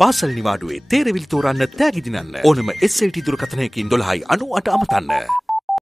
පාසල් නිවාඩුවේ තේරවිල් තෝරන්න තෑගිදිනන්න ඕනම එස්සට දුරකථනයකින් දොළහයි අනු අට අමතන්න.